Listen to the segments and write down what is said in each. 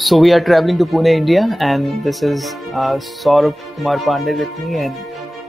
So we are traveling to Pune, India, and this is uh, Saurabh Kumar Pandey with me, and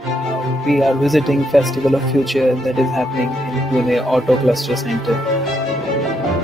uh, we are visiting Festival of Future that is happening in Pune Auto Cluster Center.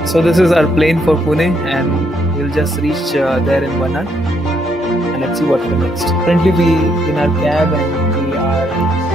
So this is our plane for Pune, and we'll just reach uh, there in one hour, and let's see what happens next. Currently, we in our cab, and we are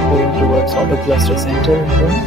going towards Auto Cluster Center in Pune.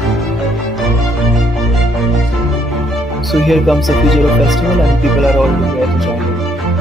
So here comes the Future of Festival, and people are all there to join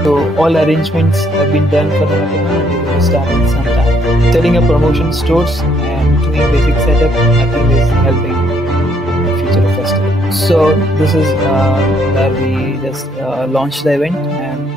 So all arrangements have been done for the in some time. Setting up promotion stores and doing basic setup, I think is helping the future of. So this is uh, where we just uh, launched the event and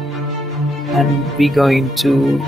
and we going to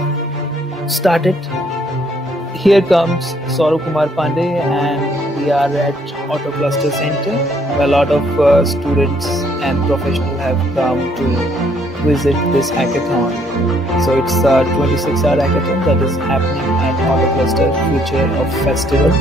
start it. Here comes Saurabh Kumar Pandey and we are at Auto Cluster Center. A lot of uh, students and professionals have come to visit this hackathon. So it's a 26 hour hackathon that is happening at Auto Cluster Future of Festival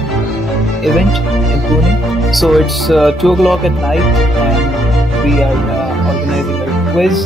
event in Pune. So it's uh, 2 o'clock at night and we are uh, organizing a quiz.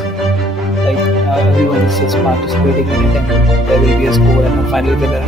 Like uh, everyone is just participating in it and there will be a score and a final winner.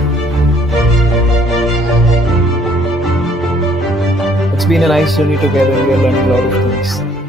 It's been a nice journey together. We are learning a lot of things.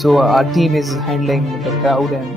So our team is handling the crowd and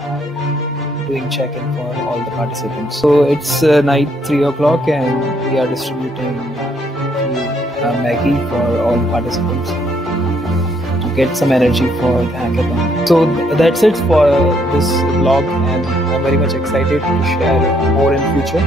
uh, doing check-in for all the participants. So it's uh, night three o'clock and we are distributing uh, Maggi for all participants to get some energy for the hackathon. So th- that's it for this vlog and I'm very much excited to share more in future.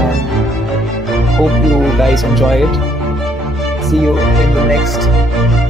And hope you guys enjoy it. See you in the next